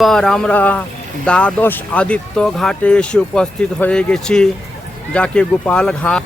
এবার আমরা দ্বাদশ আদিত্য ঘাটে এসে উপস্থিত হয়ে গেছি, যাকে গোপাল ঘাট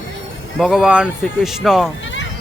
ভগবান শ্রীকৃষ্ণ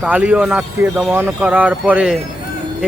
কালীয় নাগকে দমন করার পরে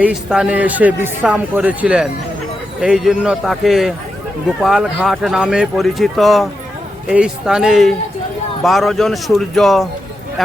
এই স্থানে এসে বিশ্রাম করেছিলেন। এই জন্য তাকে গোপাল ঘাট নামে পরিচিত। এই স্থানে বারো জন সূর্য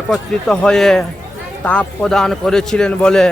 একত্রিত হয়ে তাপ প্রদান করেছিলেন বলে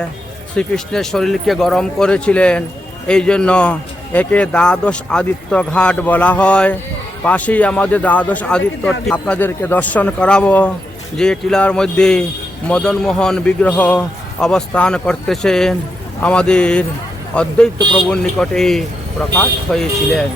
শ্রীকৃষ্ণের শরীরকে গরম করেছিলেন। এই জন্য একে দ্বাদশ আদিত্য ঘাট বলা হয়। পাশেই আমাদের দ্বাদশ আদিত্য আপনাদেরকে দর্শন করাবো। যে টিলার মধ্যে মদনমোহন বিগ্রহ অবস্থান করতেছেন, আমাদের অদ্বৈত প্রভুর নিকটে প্রকাশ হয়েছিলেন।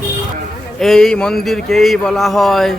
এই মন্দিরকেই বলা হয়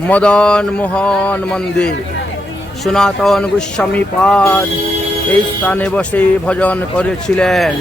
মদন মোহন মন্দির। সনাতন গোস্বামী পাদ এই স্থানে বসে ভজন করেছিলেন।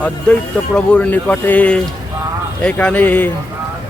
অদ্বৈত প্রভুর নিকটে। এখানে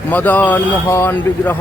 মদন মোহন বিগ্রহ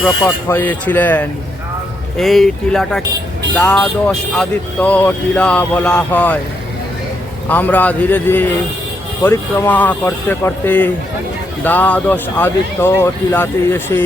প্রকট হয়েছিলেন। এই টিলাটা দ্বাদশ আদিত্য টিলা বলা হয়। আমরা ধীরে ধীরে পরিক্রমা করতে করতে দ্বাদশ আদিত্য টিলাতে এসে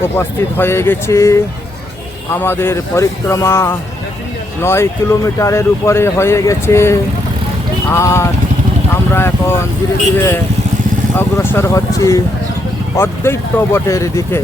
উপস্থিত হয়ে গেছি। আমাদের পরিক্রমা নয় কিলোমিটারের উপরে হয়ে গেছে। আর আমরা এখন ধীরে ধীরে অগ্রসর হচ্ছি অদ্বৈত বটের দিকে।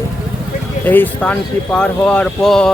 এই স্থানটি পার হওয়ার পর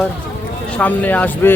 সামনে আসবে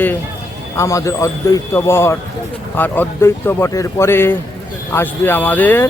আমাদের অদ্বৈত বট। আর অদ্বৈত বটের পরে আসবে আমাদের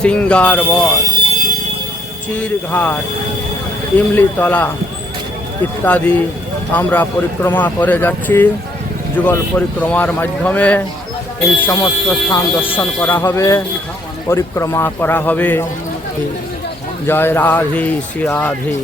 সিঙ্গার বট। চিরঘাট, ইমলিতলা ইত্যাদি আমরা পরিক্রমা করে যাচ্ছি। যুগল পরিক্রমার মাধ্যমে এই সমস্ত স্থান দর্শন করা হবে, পরিক্রমা করা হবে। জয় রাধে, শ্রী রাধে।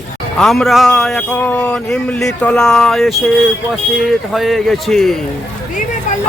আমরা এখন ইমলিতলা এসে উপস্থিত হয়ে গেছি।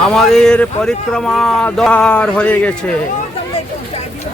আমাদের পরিক্রমা দ্বার হয়ে গেছে।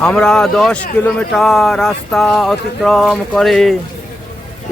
আমরা দশ কিলোমিটার রাস্তা অতিক্রম করে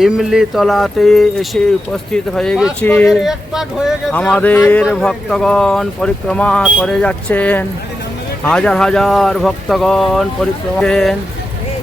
ইমলিতলাতে এসে উপস্থিত হয়ে গেছি। আমাদের ভক্তগণ পরিক্রমা করে যাচ্ছেন। হাজার হাজার ভক্তগণ পরিক্রমা।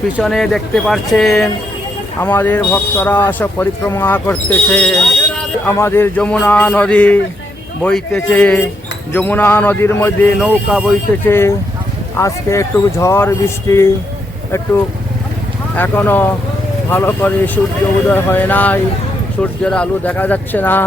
পিছনে দেখতে পাচ্ছেন, আমাদের ভক্তরা সব পরিক্রমা করতেছে। আমাদের যমুনা নদী বইতেছে। যমুনা নদীর মধ্যে নৌকা বইতেছে। আজকে একটু ঝড় বৃষ্টি, একটু এখনও ভালো করে সূর্য উদয় হয় নাই। সূর্যের আলো দেখা যাচ্ছে না।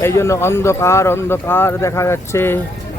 এই জন্য অন্ধকার অন্ধকার দেখা যাচ্ছে।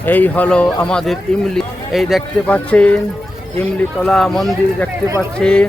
এই হলো আমাদের ইমলি। এই দেখতে পাচ্ছেন ইমলিতলা মন্দির দেখতে পাচ্ছেন।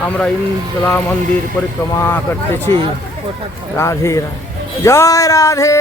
আমরা ইমলিতলা মন্দির পরিক্রমা করতেছি। রাধে রাধে জয় রাধে!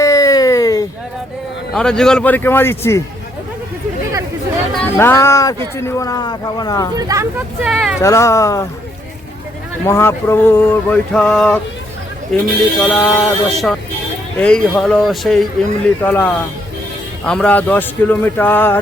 আমরা যুগল পরিক্রমা দিচ্ছি। না কিছু নিব না খাব না। চলো। মহাপ্রভুর বৈঠক ইমলিতলা দর্শন। এই হলো সেই ইমলিতলা আমরা দশ কিলোমিটার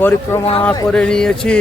পরিক্রমা করে নিয়েছি।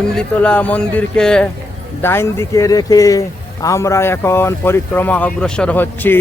ইমলিতলা মন্দিরকে ডাইন দিকে রেখে আমরা এখন পরিক্রমা অগ্রসর হচ্ছি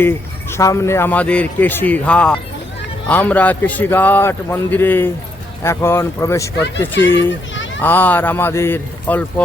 সামনে আমাদের কেশি ঘাট আমরা কেশিঘাট মন্দিরে এখন প্রবেশ করতেছি। আর আমাদের অল্প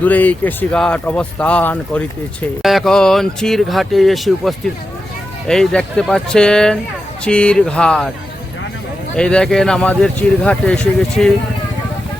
দূরেই কেশিঘাট অবস্থান করিতেছে। এখন চিরঘাটে এসে উপস্থিত। এই দেখতে পাচ্ছেন চিরঘাট। এই দেখেন আমাদের চিরঘাটে এসে গেছি।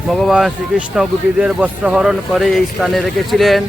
ভগবান শ্রীকৃষ্ণ গোপীদের বস্ত্রহরণ করে এই স্থানে রেখেছিলেন।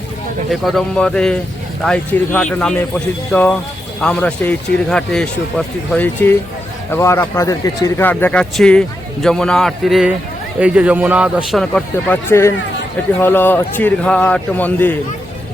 এই কদম্বরে তাই চিরঘাট নামে প্রসিদ্ধ। আমরা সেই চিরঘাটে এসে উপস্থিত হয়েছি। এবার আপনাদেরকে চিরঘাট দেখাচ্ছি যমুনার তীরে। এই যে যমুনা দর্শন করতে পাচ্ছেন এটি হলো চিরঘাট মন্দির।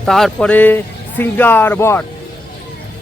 তারপরে সিঙ্গার বট।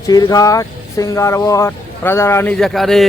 চিরঘাট, সিঙ্গার বট রাজা রানী যেখানে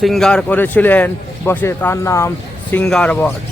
সিঙ্গার করেছিলেন, বসে তার নাম সিঙ্গার বট।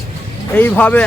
এইভাবে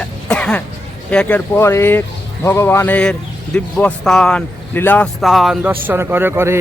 একের পর এক ভগবানের দিব্যস্থান, লীলাস্থান দর্শন করে করে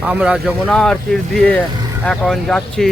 আমরা যমুনার তীর দিয়ে এখন যাচ্ছি,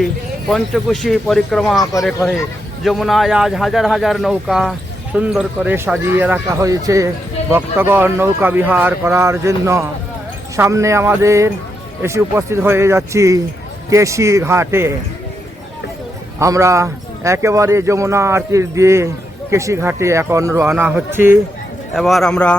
পঞ্চকুশি পরিক্রমা করে করে। যমুনায় আজ হাজার হাজার নৌকা সুন্দর করে সাজিয়ে রাখা হয়েছে ভক্তগণ, নৌকা বিহার করার জন্য। সামনে আমাদের এসে উপস্থিত হয়ে যাচ্ছি কেশি ঘাটে আমরা একেবারে যমুনা তীর দিয়ে কৃষিঘাটে এখন রওনা হচ্ছি। এবার আমরা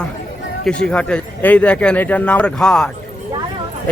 কৃষিঘাটে এই দেখেন এটার নাম ঘাট।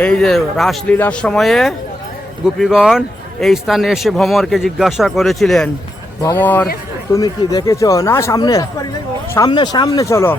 এই যে রাসলীলার সময়ে গোপীগণ এই স্থানে এসে ভ্রমরকে জিজ্ঞাসা করেছিলেন ভ্রমর তুমি কি দেখেছ? না, সামনে সামনে সামনে চলো।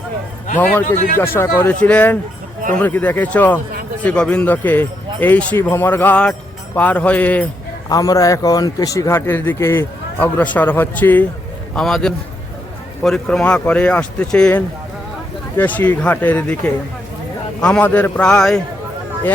ভ্রমরকে জিজ্ঞাসা করেছিলেন, তোমরা কি দেখেছ? শ্রী গোবিন্দকে এই শ্রী ভ্রমর ঘাট পার হয়ে আমরা এখন কৃষিঘাটের দিকে অগ্রসর হচ্ছি। আমাদের পরিক্রমা করে আসতেছেন কৃষি ঘাটের দিকে। আমাদের প্রায়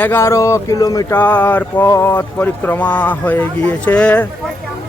এগারো কিলোমিটার পথ পরিক্রমা হয়ে গিয়েছে।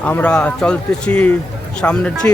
আমরা চলতেছি, সামনেছি।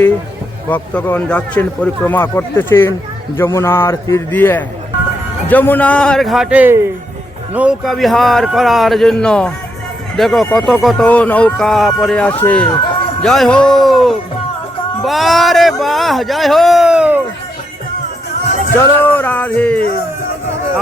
ভক্তগণ যাচ্ছেন, পরিক্রমা করতেছেন যমুনার তীর দিয়ে। যমুনার ঘাটে নৌকা বিহার করার জন্য। দেখো কত কত নৌকা পরে আছে। জয় হোক, বারে বাহ জয় হোক। চলো রাধে,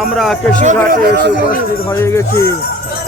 আমরা কেশিঘাটে এসে উপস্থিত হয়ে গেছি।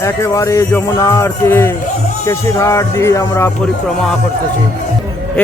একেবারে যমুনার তীরে কেশিঘাট দিয়ে আমরা পরিক্রমা করতেছি।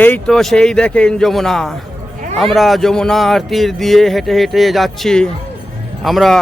এই তো সেই দেখেন যমুনা। আমরা যমুনার তীর দিয়ে হেঁটে হেঁটে যাচ্ছি। আমরা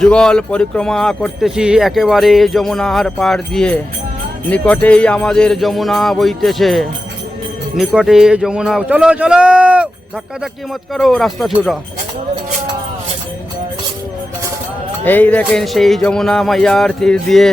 যুগল পরিক্রমা করতেছি একেবারে যমুনার পাড় দিয়ে। নিকটেই আমাদের যমুনা বইতেছে। নিকটে যমুনা চলো চলো! ধাক্কা ধাক্কি মত করো, রাস্তা ছুটো। এই দেখেন সেই যমুনা মাইয়ার তীর দিয়ে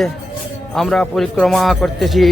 আমরা পরিক্রমা করতেছি।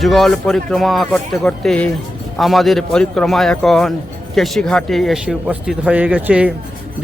যুগল পরিক্রমা করতে করতে আমাদের পরিক্রমা এখন কেশিঘাটে এসে উপস্থিত হয়ে গেছে,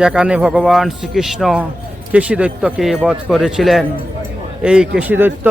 যেখানে ভগবান শ্রীকৃষ্ণ কেশি দৈত্যকে বধ করেছিলেন। এই কেশি দৈত্য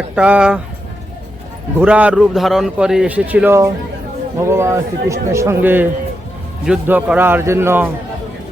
একটা ঘোড়ার রূপ ধারণ করে এসেছিল। ভগবান শ্রীকৃষ্ণের সঙ্গে যুদ্ধ করার জন্য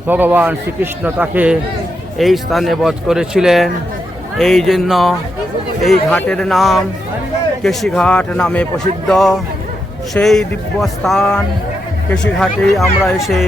ভগবান শ্রীকৃষ্ণ তাকে এই স্থানে বধ করেছিলেন। এই জন্য এই ঘাটের নাম কেশিঘাট নামে প্রসিদ্ধ। সেই দিব্য স্থান কেশিঘাটে আমরা এসে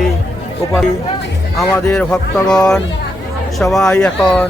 আমাদের ভক্তগণ সবাই এখন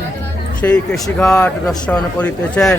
সেই কেশিঘাট দর্শন করিতেছেন।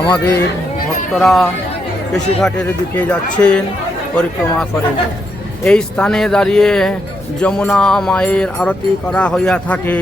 আমাদের ভক্তরা কেশিঘাটের দিকে যাচ্ছেন, পরিক্রমা করে এই স্থানে দাঁড়িয়ে যমুনা মায়ের আরতি করা হইয়া থাকে।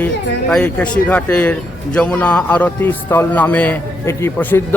তাই কেশিঘাটের যমুনা আরতি স্থল নামে এটি প্রসিদ্ধ।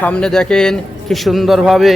সামনে দেখেন কি সুন্দরভাবে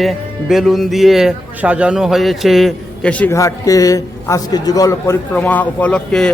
বেলুন দিয়ে সাজানো হয়েছে কেশিঘাটকে। আজকে যুগল পরিক্রমা উপলক্ষে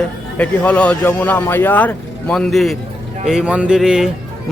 এটি হলো যমুনা মাইয়ার মন্দির। এই মন্দিরে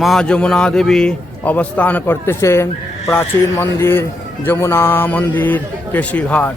মা যমুনা দেবী অবস্থান করতেছেন। প্রাচীন মন্দির, যমুনা মন্দির, কেশিঘাট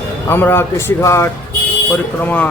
আমরা কৃষিঘাট পরিক্রমা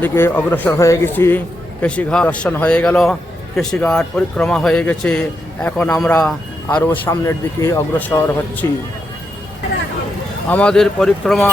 দিকে অগ্রসর হয়ে গেছি। কৃষিঘাট দর্শন হয়ে গেল। কৃষিঘাট পরিক্রমা হয়ে গেছে। এখন আমরা আরও সামনের দিকে অগ্রসর হচ্ছি। আমাদের পরিক্রমা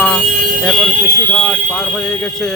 এখন কৃষিঘাট পার হয়ে গেছে।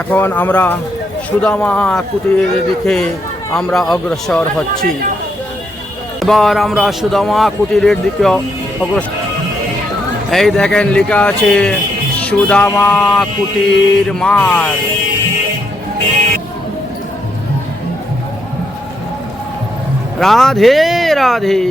এখন আমরা সুদামা কুটির দিকে আমরা অগ্রসর হচ্ছি। এবার আমরা সুদামা কুটিরের দিকে অগ্রসর এই দেখেন লেখা আছে সুদামা কুটির মার রাধে রাধে।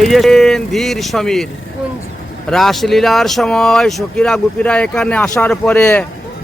এই যে ধীর সমীর। রাসলীলার সময় সখীরা গুপিরা এখানে আসার পরে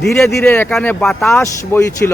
ধীরে ধীরে এখানে বাতাস বইছিল।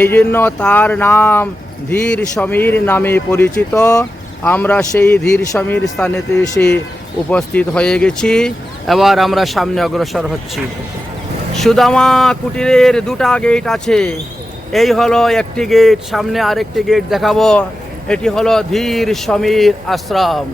এই জন্য তার নাম ধীর সমীর নামে পরিচিত। আমরা সেই ধীর সমীর স্থানেতে এসে উপস্থিত হয়ে গেছি। এবার আমরা সামনে অগ্রসর হচ্ছি। সুদামা কুটিরের দুটা গেট আছে। এই হলো একটি গেট সামনে আরেকটি গেট দেখাবো। এটি হলো ধীর সমীর আশ্রম।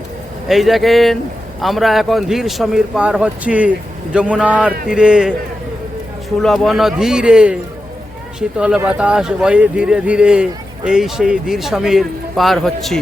এই দেখেন, আমরা এখন ধীর সমীর পার হচ্ছি যমুনার তীরে। সুলবন ধীরে, শীতল বাতাস বয়ে ধীরে ধীরে এই সেই ধীর সমীর পার হচ্ছি।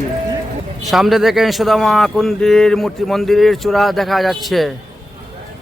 সামনে দেখেন সুদামা কুন্দির মূর্তি মন্দিরের চূড়া দেখা যাচ্ছে।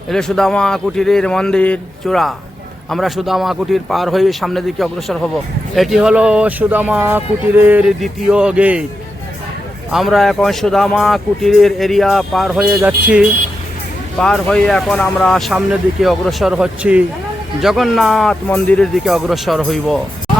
এটা সুদামা কুটিরের মন্দির, চূড়া। আমরা সুদামা কুটির পার হয়ে সামনের দিকে অগ্রসর হব। এটি হলো সুদামা কুটিরের দ্বিতীয় গেট। আমরা এখন সুদামা কুটিরের এরিয়া পার হয়ে যাচ্ছি। পার হয়ে এখন আমরা সামনের দিকে অগ্রসর হচ্ছি। জগন্নাথ মন্দিরের দিকে অগ্রসর হইব।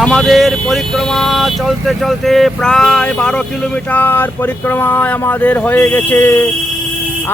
আমাদের পরিক্রমা চলতে চলতে প্রায় বারো কিলোমিটার পরিক্রমায় আমাদের হয়ে গেছে।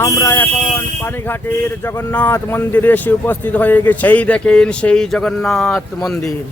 আমরা এখন পানিঘাটের জগন্নাথ মন্দিরে এসে উপস্থিত হয়ে গেছি। এই দেখেন সেই জগন্নাথ মন্দির।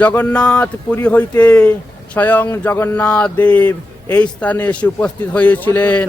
জগন্নাথ পুরী হইতে স্বয়ং জগন্নাথ দেব এই স্থানে এসে উপস্থিত হয়েছিলেন।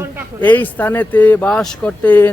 এই স্থানেতে বাস করতেন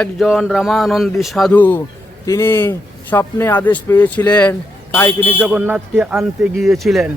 একজন রামানন্দী সাধু। তিনি স্বপ্নে আদেশ পেয়েছিলেন, তাই তিনি জগন্নাথকে আনতে গিয়েছিলেন।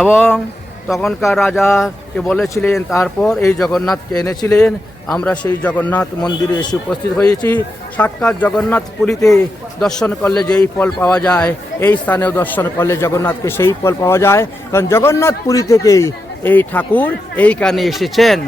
এবং তখনকার রাজাকে বলেছিলেন, তারপর এই জগন্নাথকে এনেছিলেন। আমরা সেই জগন্নাথ মন্দিরে এসে উপস্থিত হয়েছি। সাক্ষাৎ জগন্নাথ পুরীতে দর্শন করলে যেই ফল পাওয়া যায়, এই স্থানেও দর্শন করলে জগন্নাথকে সেই ফল পাওয়া যায়। কারণ জগন্নাথ পুরী থেকেই এই ঠাকুর এই কানে এসেছেন।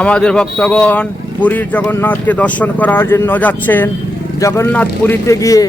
আমাদের ভক্তগণ পুরীর জগন্নাথকে দর্শন করার জন্য যাচ্ছেন। জগন্নাথ পুরীতে গিয়ে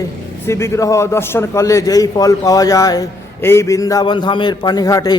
শিবিগ্রহ দর্শন করলে যেই ফল পাওয়া যায় এই বৃন্দাবন ধামের পানিঘাটে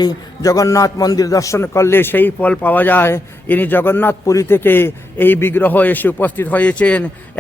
জগন্নাথ মন্দির দর্শন করলে সেই ফল পাওয়া যায়। ইনি জগন্নাথ পুরী থেকে এই বিগ্রহ এসে উপস্থিত হয়েছেন।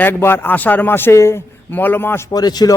একবার আষাঢ় মাসে মলমাস পড়েছিল।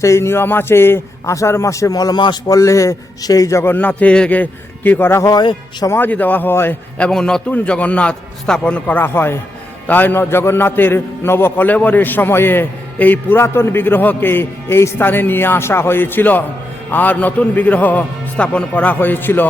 সেই নিয়ম আছে, আষাঢ় মাসে মলমাস পড়লে সেই জগন্নাথের কি করা হয়? সমাধি দেওয়া হয় এবং নতুন জগন্নাথ স্থাপন করা হয়। তাই জগন্নাথের নবকলেবরের সময়ে এই পুরাতন বিগ্রহকে এই স্থানে নিয়ে আসা হয়েছিল। আর নতুন বিগ্রহ স্থাপন করা হয়েছিল।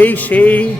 এই সেই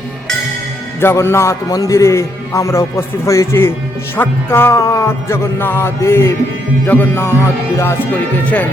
জগন্নাথ মন্দিরে আমরা উপস্থিত হয়েছি। সাক্ষাৎ জগন্নাথ দেব, জগন্নাথ বিরাজ করিতেছেন।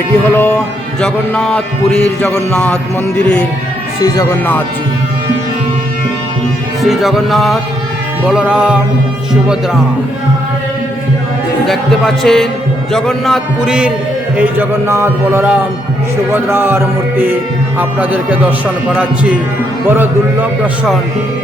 এটি হলো জগন্নাথ পুরীর জগন্নাথ মন্দিরের শ্রী জগন্নাথজি শ্রী জগন্নাথ বলরাম সুভদ্রা। দেখতে পাচ্ছেন জগন্নাথ পুরীর এই জগন্নাথ বলরাম সুভদ্রার মূর্তি। আপনাদেরকে দর্শন করাচ্ছি। বড় দুর্লভ দর্শন,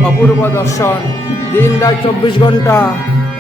অপূর্ব দর্শন। দিন রাত চব্বিশ ঘণ্টা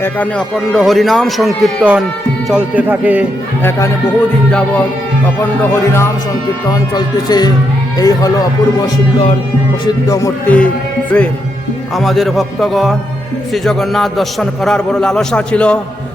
এখানে অখণ্ড হরিনাম সংকীর্তন চলতে থাকে। এখানে বহুদিন যাবৎ অখণ্ড হরিনাম সংকীর্তন চলতেছে। এই হলো অপূর্ব সুন্দর প্রসিদ্ধ মূর্তি। আমাদের ভক্তগণ শ্রী জগন্নাথ দর্শন করার বড় লালসা ছিল।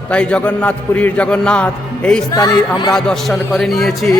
তাই জগন্নাথ পুরীর জগন্নাথ এই স্থানে আমরা দর্শন করে নিয়েছি।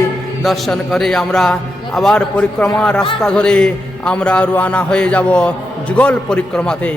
দর্শন করে আমরা আবার পরিক্রমা রাস্তা ধরে আমরা রোয়ানা হয়ে যাব যুগল পরিক্রমাতে।